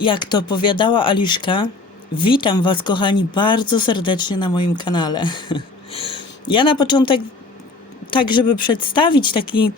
Jak to powiadała Aliszka, witam Was, kochani, bardzo serdecznie na moim kanale. Ja na początek, tak żeby przedstawić taki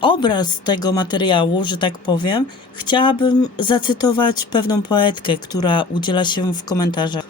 obraz tego materiału, że tak powiem, chciałabym zacytować pewną poetkę, która udziela się w komentarzach.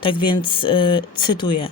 Tak więc y, cytuję.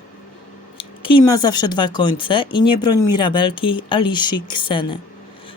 Kij ma zawsze dwa końce i nie broń Mirabelki, Alishi, Kseny,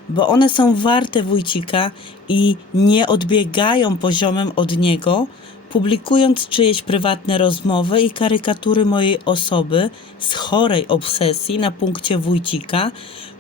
bo one są warte wójcika i nie odbiegają poziomem od niego, publikując czyjeś prywatne rozmowy i karykatury mojej osoby z chorej obsesji na punkcie wójcika,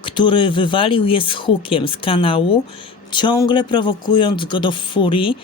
który wywalił je z hukiem z kanału, ciągle prowokując go do furii,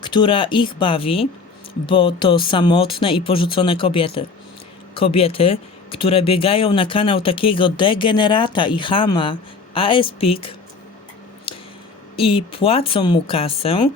która ich bawi, bo to samotne i porzucone kobiety. Kobiety, które biegają na kanał takiego degenerata i chama AS Peak i płacą mu kasę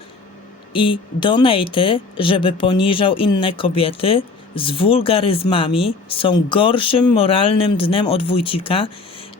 i donaty, żeby poniżał inne kobiety z wulgaryzmami, są gorszym moralnym dnem od wójcika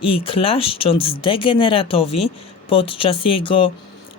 i klaszcząc degeneratowi podczas jego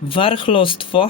warchlostwo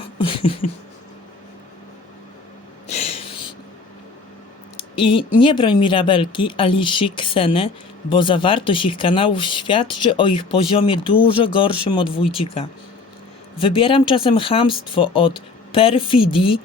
I nie broń Mirabelki, Alishi, Kseny, bo zawartość ich kanałów świadczy o ich poziomie dużo gorszym od wójcika. Wybieram czasem chamstwo od perfidii,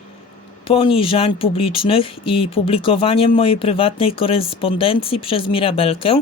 poniżań publicznych i publikowaniem mojej prywatnej korespondencji przez Mirabelkę,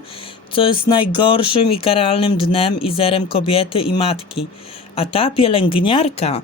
co jest najgorszym i karalnym dnem i zerem kobiety i matki. A ta pielęgniarka,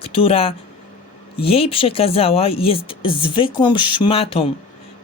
która jej przekazała, jest zwykłą szmatą,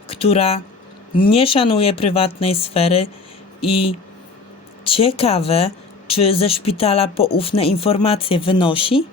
która nie szanuje prywatnej sfery i ciekawe, czy ze szpitala poufne informacje wynosi?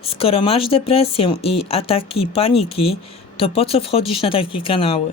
Skoro masz depresję i ataki paniki, to po co wchodzisz na takie kanały?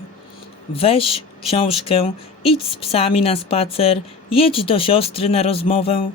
Weź książkę, idź z psami na spacer, jedź do siostry na rozmowę.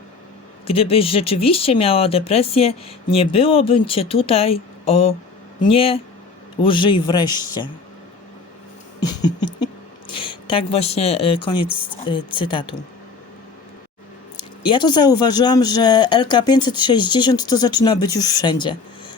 Gdybyś rzeczywiście miała depresję, nie byłoby cię tutaj o nie użyj wreszcie. tak właśnie y, koniec y, cytatu. Ja to zauważyłam, że LK560 to zaczyna być już wszędzie.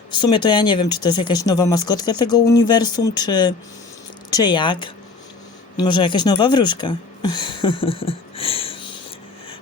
W sumie to ja nie wiem, czy to jest jakaś nowa maskotka tego uniwersum, czy, czy jak. Może jakaś nowa wróżka.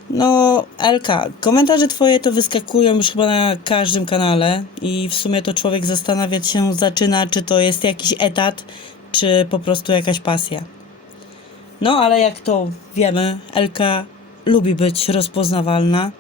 No, Elka, komentarze twoje to wyskakują już chyba na każdym kanale i w sumie to człowiek zastanawiać się zaczyna, czy to jest jakiś etat, czy po prostu jakaś pasja. No, ale jak to wiemy, Elka lubi być rozpoznawalna,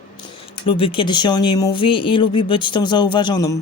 lubi kiedy się o niej mówi i lubi być tą zauważoną.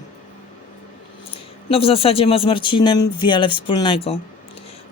No, w zasadzie ma z Marcinem wiele wspólnego.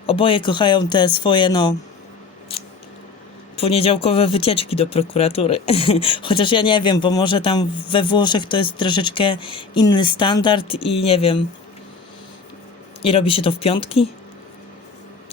Oboje kochają te swoje, no, poniedziałkowe wycieczki do prokuratury. Chociaż ja nie wiem, bo może tam we Włoszech to jest troszeczkę inny standard i nie wiem. I robi się to w piątki?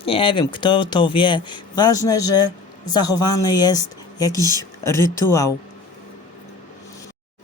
Nie wiem, kto to wie. Ważne, że zachowany jest jakiś rytuał.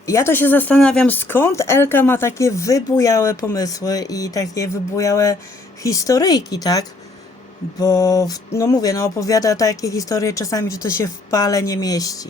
Ja to się zastanawiam, skąd Elka ma takie wybujałe pomysły i takie wybujałe historyjki, tak? Bo, no mówię, no opowiada takie historie czasami, że to się w pale nie mieści.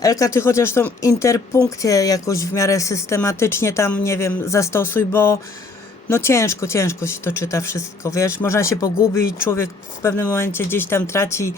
Elka, ty chociaż tą interpunkcję jakoś w miarę systematycznie tam, nie wiem, zastosuj, bo no ciężko, ciężko się to czyta wszystko, wiesz, można się pogubić, człowiek w pewnym momencie gdzieś tam traci,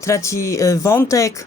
traci y, wątek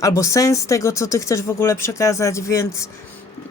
albo sens tego, co ty chcesz w ogóle przekazać, więc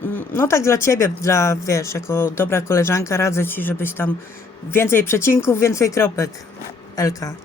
mm, no tak dla ciebie, dla, wiesz, jako dobra koleżanka radzę ci, żebyś tam więcej przecinków, więcej kropek, Elka.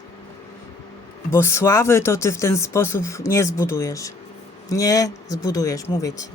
Bo sławy to ty w ten sposób nie zbudujesz. Nie zbudujesz, mówię ci.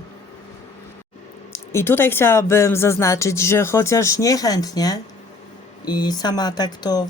I tutaj chciałabym zaznaczyć, że chociaż niechętnie i sama tak to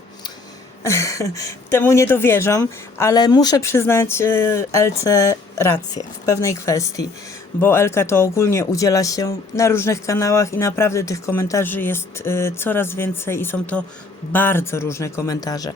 temu nie dowierzam, ale muszę przyznać y, Elce rację w pewnej kwestii, bo Elka to ogólnie udziela się na różnych kanałach i naprawdę tych komentarzy jest y, coraz więcej i są to bardzo różne komentarze.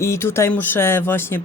I tutaj muszę właśnie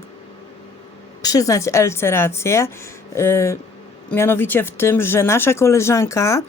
przyznać Elce rację, y, mianowicie w tym, że nasza koleżanka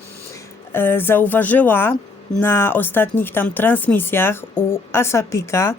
zauważyła na ostatnich tam transmisjach u Asapika,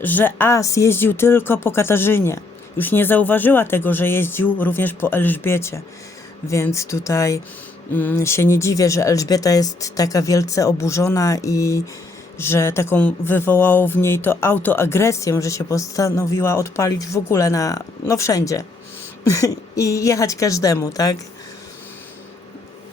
że As jeździł tylko po Katarzynie. Już nie zauważyła tego, że jeździł również po Elżbiecie. Więc tutaj mm, się nie dziwię, że Elżbieta jest taka wielce oburzona i że taką wywołało w niej to autoagresję, że się postanowiła odpalić w ogóle na, no wszędzie i jechać każdemu, tak?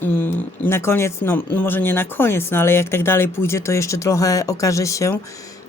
Mm, Na koniec, no, no może nie na koniec, no ale jak tak dalej pójdzie, to jeszcze trochę okaże się,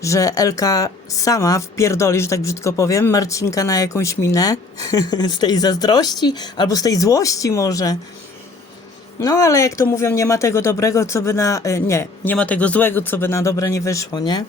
że Elka sama wpierdoli, że tak brzydko powiem, Marcinka na jakąś minę z tej zazdrości albo z tej złości może. No ale jak to mówią, nie ma tego dobrego, co by na... y, Nie, nie ma tego złego, co by na dobre nie wyszło, nie?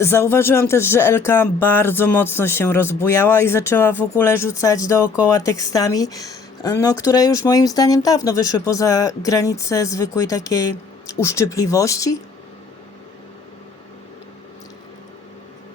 Zauważyłam też, że Elka bardzo mocno się rozbujała i zaczęła w ogóle rzucać dookoła tekstami, no, które już moim zdaniem dawno wyszły poza granice zwykłej takiej uszczypliwości.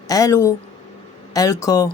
Elu, Elko,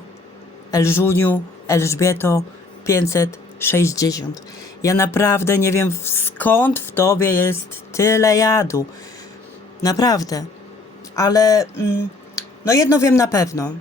Elżuniu, Elżbieto 560. Ja naprawdę nie wiem skąd w tobie jest tyle jadu. Naprawdę. Ale mm, no jedno wiem na pewno.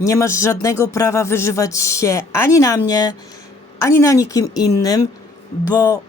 Nie masz żadnego prawa wyżywać się ani na mnie, ani na nikim innym, bo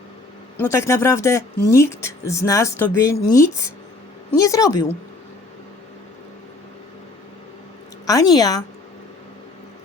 no tak naprawdę nikt z nas tobie nic nie zrobił. Ani ja,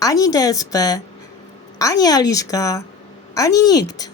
ani DSP, ani Aliszka, ani nikt.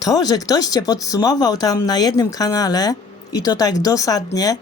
To, że ktoś cię podsumował tam na jednym kanale i to tak dosadnie,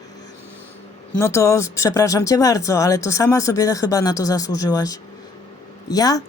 no to przepraszam cię bardzo, ale to sama sobie chyba na to zasłużyłaś. Ja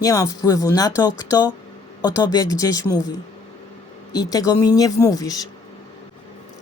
nie mam wpływu na to, kto o tobie gdzieś mówi. I tego mi nie wmówisz.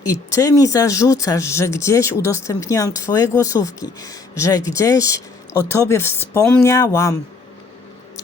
I ty mi zarzucasz, że gdzieś udostępniłam twoje głosówki, że gdzieś o tobie wspomniałam,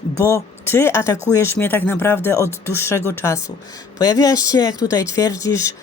bo ty atakujesz mnie tak naprawdę od dłuższego czasu. Pojawiłaś się, jak tutaj twierdzisz,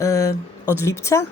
yy, od lipca?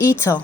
I co?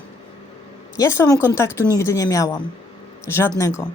Ja z tobą kontaktu nigdy nie miałam. Żadnego.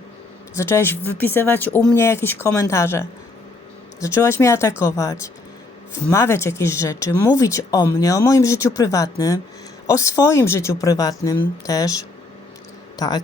Zaczęłaś wypisywać u mnie jakieś komentarze. Zaczęłaś mnie atakować, wmawiać jakieś rzeczy, mówić o mnie, o moim życiu prywatnym, o swoim życiu prywatnym też. Tak.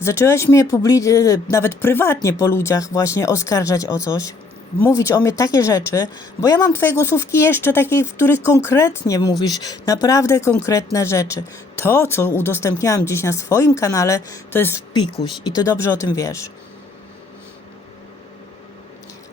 Zaczęłaś mnie publi- e, nawet prywatnie po ludziach właśnie oskarżać o coś. Mówić o mnie takie rzeczy, bo ja mam twoje głosówki jeszcze takie, w których konkretnie mówisz naprawdę konkretne rzeczy. To, co udostępniałam dziś na swoim kanale, to jest pikuś i ty dobrze o tym wiesz.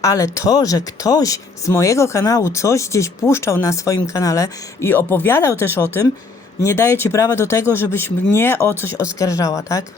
Ale to, że ktoś z mojego kanału coś gdzieś puszczał na swoim kanale i opowiadał też o tym, nie daje ci prawa do tego, żebyś mnie o coś oskarżała, tak?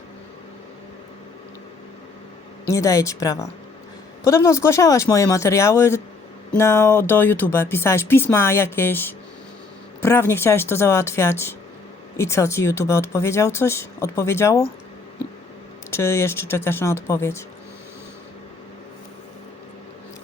Nie daje ci prawa. Podobno zgłaszałaś moje materiały na, do YouTube'a. Pisałaś pisma jakieś. Prawnie chciałaś to załatwiać. I co ci YouTube odpowiedział coś? Odpowiedziało? Czy jeszcze czekasz na odpowiedź?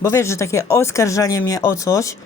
Bo wiesz, że takie oskarżanie mnie o coś,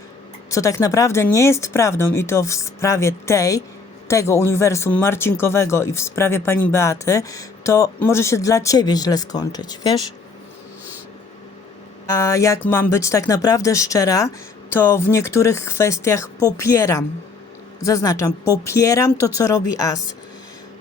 co tak naprawdę nie jest prawdą i to w sprawie tej, tego uniwersum marcinkowego i w sprawie pani Beaty, to może się dla ciebie źle skończyć, wiesz? A jak mam być tak naprawdę szczera, to w niektórych kwestiach popieram. Zaznaczam, popieram to, co robi As.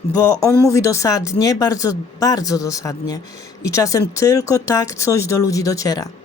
Bo on mówi dosadnie, bardzo, bardzo dosadnie. I czasem tylko tak coś do ludzi dociera.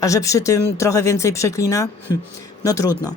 A że przy tym trochę więcej przeklina? Hm, No trudno.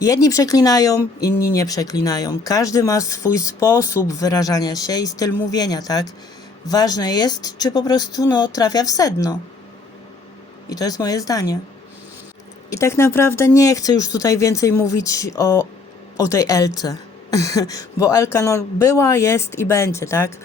Jedni przeklinają, inni nie przeklinają. Każdy ma swój sposób wyrażania się i styl mówienia, tak? Ważne jest, czy po prostu no, trafia w sedno. I to jest moje zdanie. I tak naprawdę nie chcę już tutaj więcej mówić o, o tej Elce. Bo Elka no, była, jest i będzie, tak?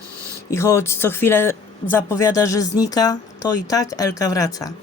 I choć co chwilę zapowiada, że znika, to i tak Elka wraca.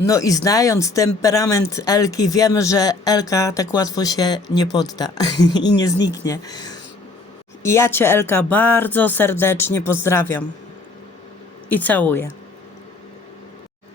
No i znając temperament Elki, wiemy, że Elka tak łatwo się nie podda i nie zniknie. I ja cię, Elka, bardzo serdecznie pozdrawiam i całuję.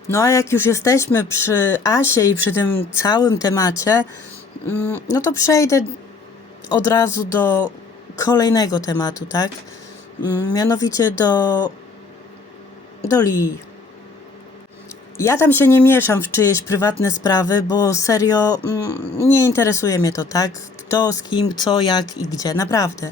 No a jak już jesteśmy przy Asie i przy tym całym temacie, mm, no to przejdę od razu do kolejnego tematu, tak? Mm, Mianowicie do, do Lii. Ja tam się nie mieszam w czyjeś prywatne sprawy, bo serio mm, nie interesuje mnie to, tak? Kto, z kim, co, jak i gdzie, naprawdę.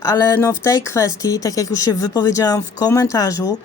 Ale no w tej kwestii, tak jak już się wypowiedziałam w komentarzu,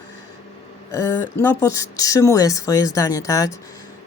no podtrzymuje swoje zdanie, tak?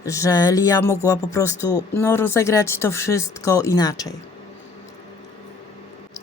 Że Lia mogła po prostu no, rozegrać to wszystko inaczej.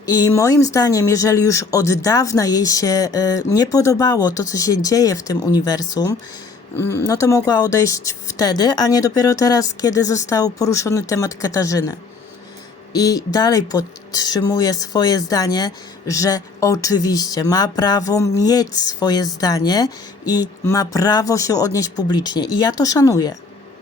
I moim zdaniem, jeżeli już od dawna jej się y, nie podobało to, co się dzieje w tym uniwersum, no to mogła odejść wtedy, a nie dopiero teraz, kiedy został poruszony temat Katarzyny. I dalej podtrzymuje swoje zdanie, że oczywiście ma prawo mieć swoje zdanie i ma prawo się odnieść publicznie. I ja to szanuję.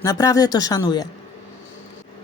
Naprawdę to szanuję.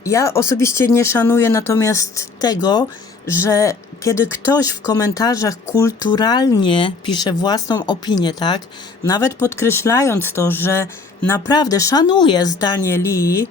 Ja osobiście nie szanuję natomiast tego, że kiedy ktoś w komentarzach kulturalnie pisze własną opinię, tak, nawet podkreślając to, że naprawdę szanuje zdanie Lee,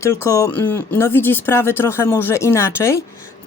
tylko mm, no widzi sprawy trochę może inaczej,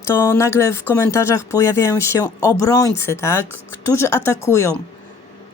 to nagle w komentarzach pojawiają się obrońcy, tak, którzy atakują.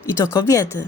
I to kobiety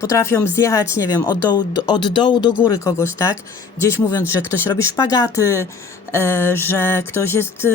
potrafią zjechać, nie wiem, od dołu, od dołu do góry kogoś, tak? Gdzieś mówiąc, że ktoś robi szpagaty, e, że ktoś jest e,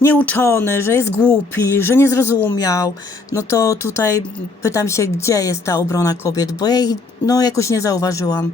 nieuczony, że jest głupi, że nie zrozumiał. No to tutaj pytam się, gdzie jest ta obrona kobiet, bo ja ich no, jakoś nie zauważyłam.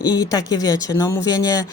I takie wiecie, no mówienie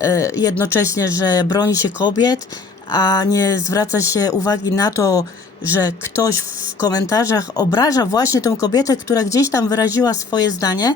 e, jednocześnie, że broni się kobiet, a nie zwraca się uwagi na to, że ktoś w komentarzach obraża właśnie tą kobietę, która gdzieś tam wyraziła swoje zdanie,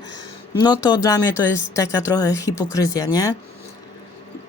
no to dla mnie to jest taka trochę hipokryzja, nie?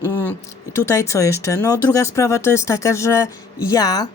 Mm, tutaj co jeszcze? No, druga sprawa to jest taka, że ja,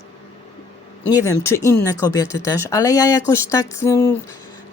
nie wiem, czy inne kobiety też, ale ja jakoś tak mm,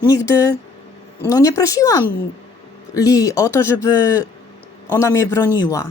nigdy, no nie prosiłam Li o to, żeby ona mnie broniła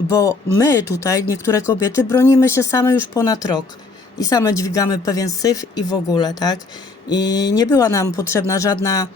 bo my tutaj, niektóre kobiety, bronimy się same już ponad rok i same dźwigamy pewien syf i w ogóle, tak? I nie była nam potrzebna żadna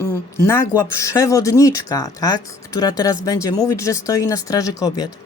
mm, nagła przewodniczka, tak? Która teraz będzie mówić, że stoi na straży kobiet.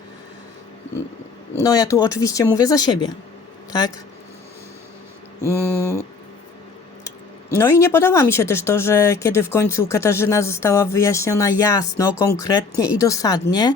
No, ja tu oczywiście mówię za siebie, tak? Mm. No i nie podoba mi się też to, że kiedy w końcu Katarzyna została wyjaśniona jasno, konkretnie i dosadnie,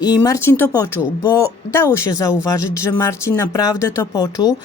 i Marcin to poczuł, bo dało się zauważyć, że Marcin naprawdę to poczuł.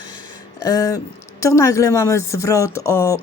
E, to nagle mamy zwrot o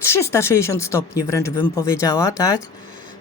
360 stopni, wręcz bym powiedziała, tak?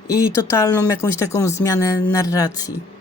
I totalną jakąś taką zmianę narracji.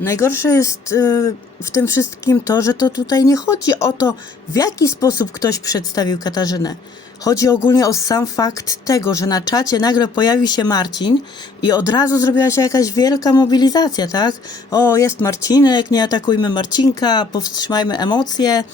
Najgorsze jest y, w tym wszystkim to, że to tutaj nie chodzi o to, w jaki sposób ktoś przedstawił Katarzynę. Chodzi ogólnie o sam fakt tego, że na czacie nagle pojawił się Marcin i od razu zrobiła się jakaś wielka mobilizacja, tak? O, jest Marcinek, nie atakujmy Marcinka, powstrzymajmy emocje.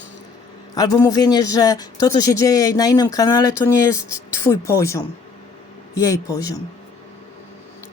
Albo mówienie, że to, co się dzieje na innym kanale, to nie jest twój poziom. Jej poziom.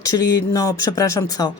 Czyli, no, przepraszam, co?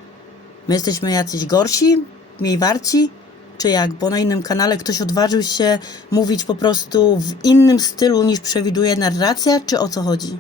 My jesteśmy jacyś gorsi, mniej warci? Czy jak? Bo na innym kanale ktoś odważył się mówić po prostu w innym stylu niż przewiduje narracja, czy o co chodzi?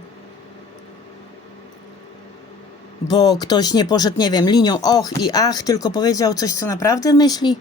Bo ktoś nie poszedł, nie wiem, linią och i ach, tylko powiedział coś, co naprawdę myśli?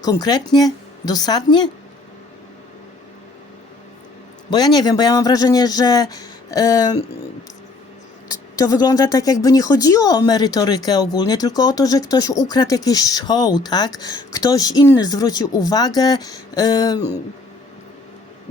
Konkretnie? Dosadnie? Bo ja nie wiem, bo ja mam wrażenie, że to wygląda tak, jakby nie chodziło o merytorykę ogólnie, tylko o to, że ktoś ukradł jakieś show, tak? Ktoś inny zwrócił uwagę, yy,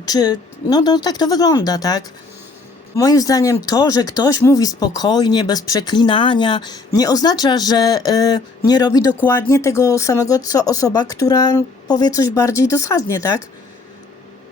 czy. No, no, tak to wygląda, tak? Moim zdaniem to, że ktoś mówi spokojnie, bez przeklinania, nie oznacza, że yy, nie robi dokładnie tego samego, co osoba, która powie coś bardziej dosadnie, tak?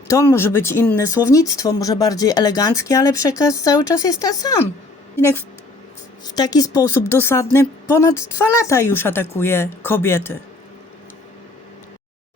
To może być inne słownictwo, może bardziej eleganckie, ale przekaz cały czas jest ten sam. Odcinek w, w taki sposób dosadny ponad dwa lata już atakuje kobiety.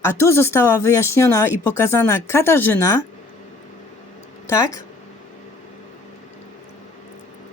A tu została wyjaśniona i pokazana Katarzyna, tak?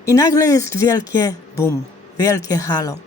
I nagle jest wielkie boom, wielkie halo.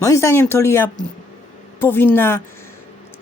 Moim zdaniem to Lia powinna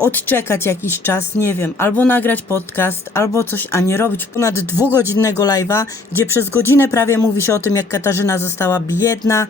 odczekać jakiś czas, nie wiem, albo nagrać podcast, albo coś, a nie robić ponad dwugodzinnego live'a, gdzie przez godzinę prawie mówi się o tym, jak Katarzyna została biedna,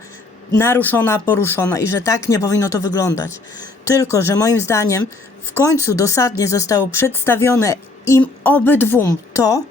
naruszona, poruszona i że tak nie powinno to wyglądać. Tylko, że moim zdaniem w końcu dosadnie zostało przedstawione im obydwum to,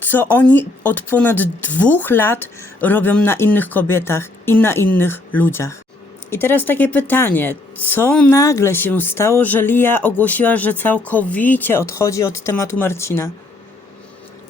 co oni od ponad dwóch lat robią na innych kobietach i na innych ludziach. I teraz takie pytanie, co nagle się stało, że Lia ogłosiła, że całkowicie odchodzi od tematu Marcina?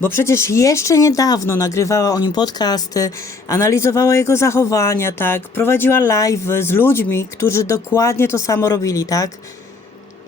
Bo przecież jeszcze niedawno nagrywała o nim podcasty, analizowała jego zachowania, tak? Prowadziła live z ludźmi, którzy dokładnie to samo robili, tak?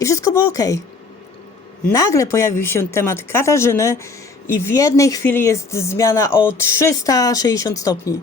I wszystko było ok. Nagle pojawił się temat Katarzyny i w jednej chwili jest zmiana o 360 stopni.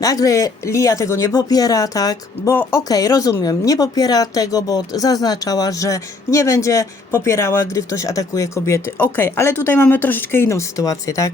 Nagle Lia tego nie popiera, tak? Bo okej, rozumiem, nie popiera tego, bo zaznaczała, że nie będzie popierała, gdy ktoś atakuje kobiety. Okej, ale tutaj mamy troszeczkę inną sytuację, tak?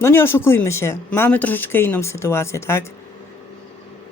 No nie oszukujmy się, mamy troszeczkę inną sytuację, tak?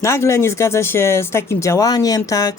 Nagle nie zgadza się z takim działaniem, tak?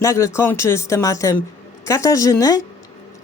Nagle kończy z tematem Katarzyny,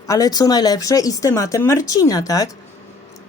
ale co najlepsze i z tematem Marcina, tak?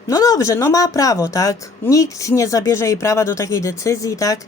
No dobrze, no ma prawo, tak? Nikt nie zabierze jej prawa do takiej decyzji, tak?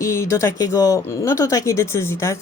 I do takiego, no do takiej decyzji, tak?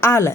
Ale,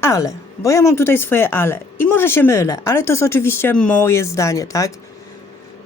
ale, bo ja mam tutaj swoje ale i może się mylę, ale to jest oczywiście moje zdanie, tak?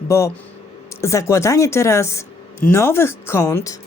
Bo zakładanie teraz nowych kont,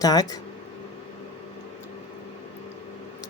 tak?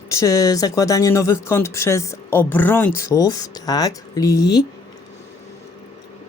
Czy zakładanie nowych kont przez obrońców, tak? Lii,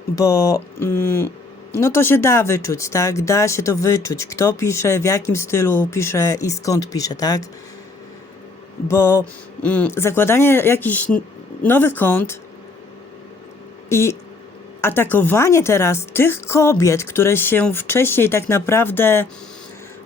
bo mm, no to się da wyczuć, tak? Da się to wyczuć, kto pisze, w jakim stylu pisze i skąd pisze, tak? Bo mm, zakładanie jakichś nowych kont i atakowanie teraz tych kobiet, które się wcześniej tak naprawdę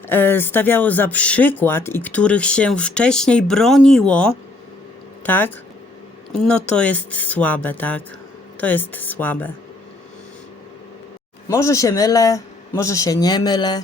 e, stawiało za przykład i których się wcześniej broniło, tak? No to jest słabe, tak? To jest słabe. Może się mylę, może się nie mylę.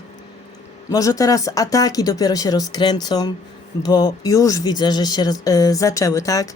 Może teraz ataki dopiero się rozkręcą, bo już widzę, że się e, zaczęły, tak?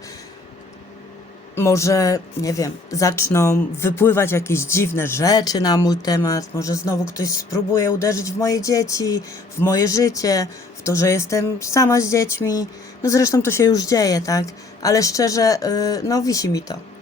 Może, nie wiem, zaczną wypływać jakieś dziwne rzeczy na mój temat. Może znowu ktoś spróbuje uderzyć w moje dzieci, w moje życie, w to, że jestem sama z dziećmi. No zresztą to się już dzieje, tak? Ale szczerze, y, no wisi mi to.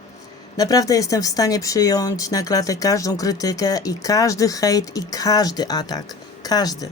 Naprawdę jestem w stanie przyjąć na klatę każdą krytykę i każdy hejt i każdy atak. Każdy.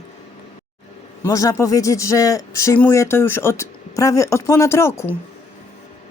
Można powiedzieć, że przyjmuję to już od prawie od ponad roku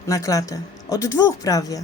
na klatę. Od dwóch prawie.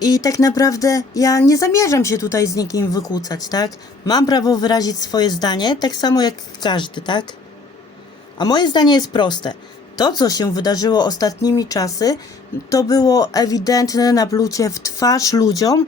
I tak naprawdę ja nie zamierzam się tutaj z nikim wykłócać, tak? Mam prawo wyrazić swoje zdanie, tak samo jak każdy, tak? A moje zdanie jest proste. To, co się wydarzyło ostatnimi czasy, to było ewidentne naplucie w twarz ludziom,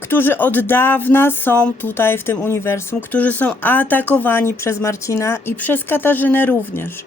którzy od dawna są tutaj w tym uniwersum, którzy są atakowani przez Marcina i przez Katarzynę również.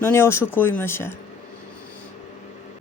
No nie oszukujmy się.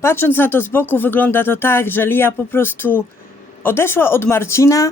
Patrząc na to z boku, wygląda to tak, że Lia po prostu odeszła od Marcina,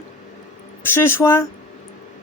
przyszła,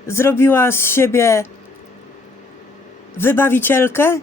zrobiła z siebie wybawicielkę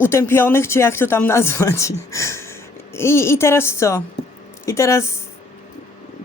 utępionych, czy jak to tam nazwać. I, I teraz co? I teraz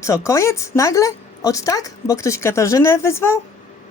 co, koniec? Nagle? Od tak? Bo ktoś Katarzynę wyzwał?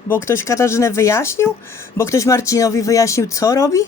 Bo ktoś Katarzynę wyjaśnił? Bo ktoś Marcinowi wyjaśnił, co robi?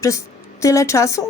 Przez tyle czasu?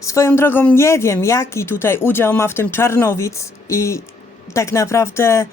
Swoją drogą nie wiem, jaki tutaj udział ma w tym Czarnowic i tak naprawdę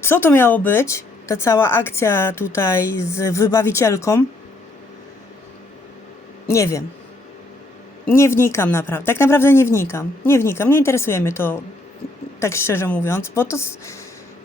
co to miało być, ta cała akcja tutaj z wybawicielką. Nie wiem. Nie wnikam naprawdę. Tak naprawdę nie wnikam. Nie wnikam. Nie interesuje mnie to, tak szczerze mówiąc, bo to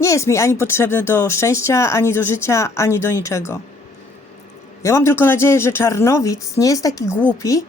nie jest mi ani potrzebne do szczęścia, ani do życia, ani do niczego. Ja mam tylko nadzieję, że Czarnowic nie jest taki głupi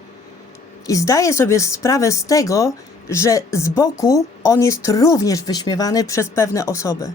i zdaje sobie sprawę z tego, że z boku on jest również wyśmiewany przez pewne osoby,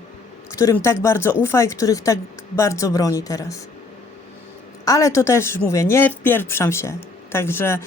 którym tak bardzo ufa i których tak bardzo broni teraz. Ale to też mówię, nie wpieprzam się. Także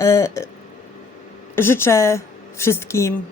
e, życzę wszystkim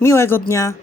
miłego dnia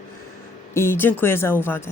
i dziękuję za uwagę.